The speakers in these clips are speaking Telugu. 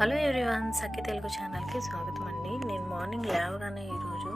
హలో ఎవ్రీవన్ సఖి తెలుగు ఛానల్కి స్వాగతం అండి నేను మార్నింగ్ లేవగానే ఈరోజు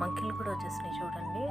మంకీలు కూడా వచ్చేసినాయి చూడండి.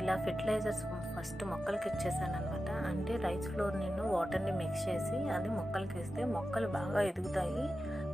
ఇలా ఫెర్టిలైజర్స్ ఫస్ట్ మొక్కలకి ఇచ్చేసాను అనమాట అంటే రైస్ ఫ్లోర్ నేను వాటర్ని మిక్స్ చేసి అది మొక్కలకి ఇస్తే మొక్కలు బాగా ఎదుగుతాయి.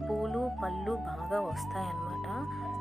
పూలు పళ్ళు బాగా వస్తాయి అన్నమాట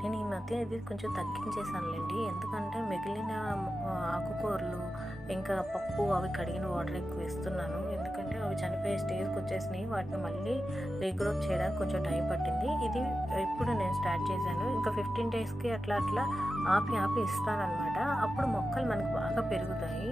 నేను ఈ మధ్య ఇది కొంచెం తగ్గించేసానులేండి. ఎందుకంటే మిగిలిన ఆకుకూరలు ఇంకా పప్పు అవి కడిగిన వాటర్ ఎక్కువ ఇస్తున్నాను ఎందుకంటే అవి చనిపోయే స్టేజ్కి వచ్చేసినాయి. వాటిని మళ్ళీ రీగ్రోత్ చేయడానికి కొంచెం టైం పట్టింది. ఇది ఇప్పుడు నేను స్టార్ట్ చేశాను. ఇంకా ఫిఫ్టీన్ డేస్కి అట్లా అట్లా ఆపి ఆపి ఇస్తానన్నమాట. అప్పుడు మొక్కలు మనకు బాగా పెరుగుతాయి.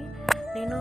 నేను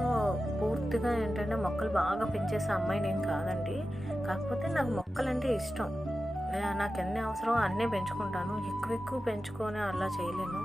పూర్తిగా ఏంటంటే మొక్కలు బాగా పెంచేసే అమ్మాయి నేను కాదండి. కాకపోతే నాకు మొక్కలంటే ఇష్టం. నాకు ఎన్ని అవసరం అన్నీ పెంచుకుంటాను. ఎక్కువ ఎక్కువ పెంచుకొని అలా చేయలేను.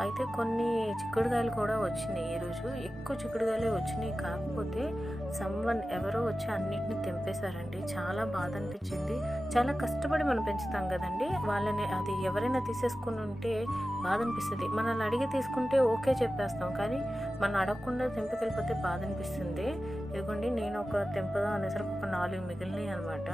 అయితే కొన్ని చిక్కుడుకాయలు కూడా వచ్చినాయి ఈరోజు ఎక్కువ చిక్కుడుకాయలే వచ్చినాయి. కాకపోతే సమ్వన్ ఎవరో వచ్చి అన్నిటిని తెంపేశారండి. చాలా బాధ అనిపించింది. చాలా కష్టపడి మనం పెంచుతాం కదండి. వాళ్ళని అది ఎవరైనా తీసేసుకుని ఉంటే బాధ అనిపిస్తుంది. మనల్ని అడిగి తీసుకుంటే ఓకే చెప్పేస్తాం. కానీ మనం అడగకుండా తెంపకెళ్ళిపోతే బాధ అనిపిస్తుంది. ఇదిగోండి నేను ఒక తెంపదా అనేసరికి ఒక నాలుగు మిగిలినాయి అనమాట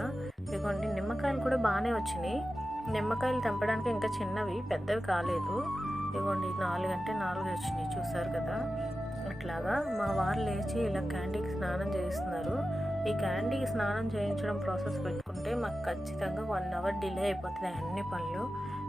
ఇదిగోండి నిమ్మకాయలు కూడా బాగానే వచ్చినాయి. నిమ్మకాయలు తెంపడానికి ఇంకా చిన్నవి పెద్దవి కాలేదు. ఇదిగోండి నాలుగు అంటే నాలుగు వచ్చినాయి చూసారు కదా? అట్లాగా మా వారు లేచి ఇలా క్యాంటీకి స్నానం చేస్తున్నారు. ఈ క్యాండీకి స్నానం చేయించడం ప్రాసెస్ పెట్టుకుంటే మాకు ఖచ్చితంగా వన్ అవర్ డిలే అయిపోతున్నాయి అన్ని పనులు.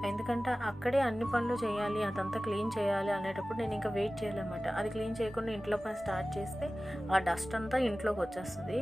ఎందుకంటే అక్కడే అన్ని పనులు చేయాలి అదంతా క్లీన్ చేయాలి అనేటప్పుడు నేను ఇంకా వెయిట్ చేయాలన్నమాట అది క్లీన్ చేయకుండా ఇంట్లో పని స్టార్ట్ చేస్తే ఆ డస్ట్ అంతా ఇంట్లోకి వచ్చేస్తుంది.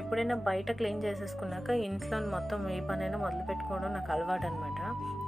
ఎప్పుడైనా బయట క్లీన్ చేసేసుకున్నాక ఇంట్లో మొత్తం ఏ పనైనా మొదలు పెట్టుకోవడం నాకు అలవాటు అనమాట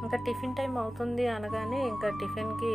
ఇంకా టిఫిన్ టైం అవుతుంది అనగానే ఇంకా టిఫిన్కి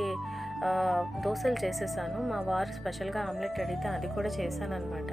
దోశలు చేసేసాను. మా వారు స్పెషల్గా ఆమ్లెట్ అడిగితే అది కూడా చేశాను అనమాట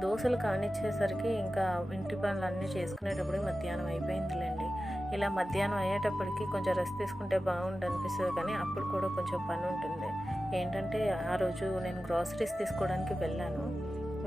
దోశలు కానిచ్చేసరికి ఇంకా ఇంటి పనులు అన్నీ చేసుకునేటప్పుడు మధ్యాహ్నం అయిపోయిందిలేండి. ఇలా మధ్యాహ్నం అయ్యేటప్పటికి కొంచెం రెస్ట్ తీసుకుంటే బాగుండు అనిపిస్తుంది కానీ అప్పుడు కూడా కొంచెం పని ఉంటుంది ఏంటంటే ఆ రోజు నేను గ్రాసరీస్ తీసుకోవడానికి వెళ్ళాను.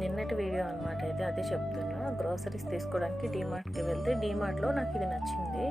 నిన్నటి వీడియో అనమాట ఇది అదే చెప్తున్నా. గ్రోసరీస్ తీసుకోవడానికి డీమార్ట్కి వెళ్తే డీమార్ట్లో నాకు ఇది నచ్చింది.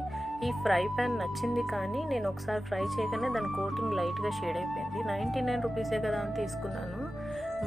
ఈ ఫ్రై ప్యాన్ నచ్చింది కానీ నేను ఒకసారి ఫ్రై చేయగానే దాని కోటింగ్ లైట్గా షేడ్ అయిపోయింది. నైంటీ నైన్ రూపీసే కదా అని తీసుకున్నాను.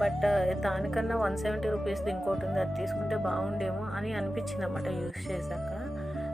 బట్ దానికన్నా వన్ సెవెంటీ రూపీస్ది ఇంకోటి ఉంది. అది తీసుకుంటే బాగుండేమో అని అనిపించింది అనమాట యూస్ చేశాక.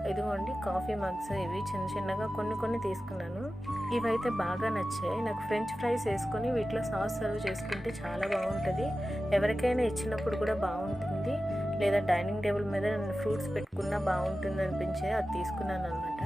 ఇదిగోండి కాఫీ మగ్స్ ఇవి చిన్న చిన్నగా కొన్ని కొన్ని తీసుకున్నాను. ఇవైతే బాగా నచ్చాయి. నాకు ఫ్రెంచ్ ఫ్రైస్ వేసుకొని వీటిలో సాస్ సర్వ్ చేసుకుంటే చాలా బాగుంటుంది. ఎవరికైనా ఇచ్చినప్పుడు కూడా బాగుంటుంది. లేదా డైనింగ్ టేబుల్ మీద నేను ఫ్రూట్స్ పెట్టుకున్నా బాగుంటుంది అనిపించే అది తీసుకున్నాను అనమాట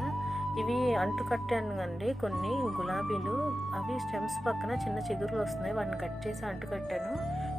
ఇవి అంటు కట్టాను అండి కొన్ని గులాబీలు. అవి స్టెమ్స్ పక్కన చిన్న చిగురులు వస్తున్నాయి. వాటిని కట్ చేసి అంటు కట్టాను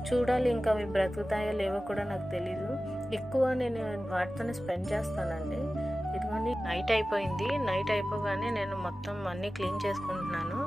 చూడాలి ఇంకా అవి బ్రతుకుతాయో లేవో కూడా నాకు తెలీదు. ఎక్కువ నేను వాటితోనే స్పెండ్ చేస్తానండి. నైట్ అయిపోయింది. నైట్ అయిపోగానే నేను మొత్తం అన్నీ క్లీన్ చేసుకుంటున్నాను.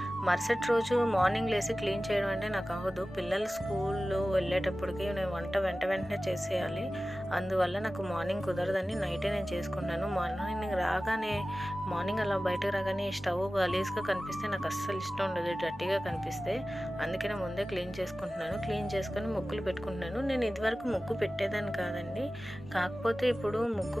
మరుసటి రోజు మార్నింగ్ లేసి క్లీన్ చేయడం అంటే నాకు అవ్వదు. పిల్లలు స్కూల్లో వెళ్ళేటప్పటికి నేను వంట వెంట వెంటనే చేసేయాలి. అందువల్ల నాకు మార్నింగ్ కుదరదని నైటే నేను చేసుకున్నాను. మార్నింగ్ రాగానే మార్నింగ్ అలా బయటకు రాగానే స్టవ్ గలీజ్గా కనిపిస్తే నాకు అస్సలు ఇష్టం ఉండదు. డర్టీగా కనిపిస్తే అందుకనే ముందే క్లీన్ చేసుకుంటున్నాను. క్లీన్ చేసుకొని ముగ్గులు పెట్టుకుంటున్నాను. నేను ఇదివరకు ముగ్గు పెట్టేదాన్ని కాదండి. కాకపోతే ఇప్పుడు ముగ్గు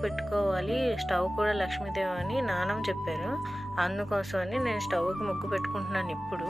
పెట్టుకోవాలి. స్టవ్ కూడా లక్ష్మీదేవి అని నానం చెప్పారు. అందుకోసమని నేను స్టవ్కి ముగ్గు పెట్టుకుంటున్నాను. ఇప్పుడు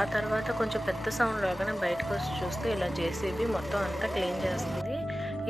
ఆ తర్వాత కొంచెం పెద్ద సౌండ్ లాగానే బయటకు వచ్చి చూస్తే ఇలా జేసీబీ మొత్తం అంతా క్లీన్ చేస్తుంది.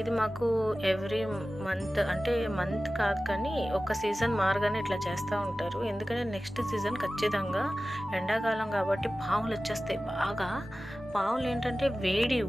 ఇది మాకు ఎవ్రీ మంత్ అంటే మంత్ కాదు కానీ ఒక సీజన్ మారగానే ఇట్లా చేస్తూ ఉంటారు. ఎందుకంటే నెక్స్ట్ సీజన్ ఖచ్చితంగా ఎండాకాలం కాబట్టి పాములు వచ్చేస్తాయి బాగా. పాములు ఏంటంటే వేడి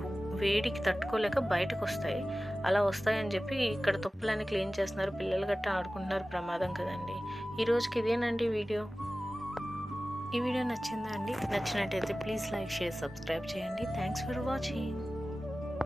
వేడికి తట్టుకోలేక బయటకు వస్తాయి. అలా వస్తాయని చెప్పి ఇక్కడ తుప్పలన్నీ క్లీన్ చేస్తున్నారు. పిల్లలు గట్టా ఆడుకుంటున్నారు ప్రమాదం కదండి. ఈ రోజుకి ఇదేనండి వీడియో? ఈ వీడియో నచ్చిందా అండి? నచ్చినట్టయితే ప్లీజ్ లైక్ షేర్ సబ్స్క్రైబ్ చేయండి. Thanks for watching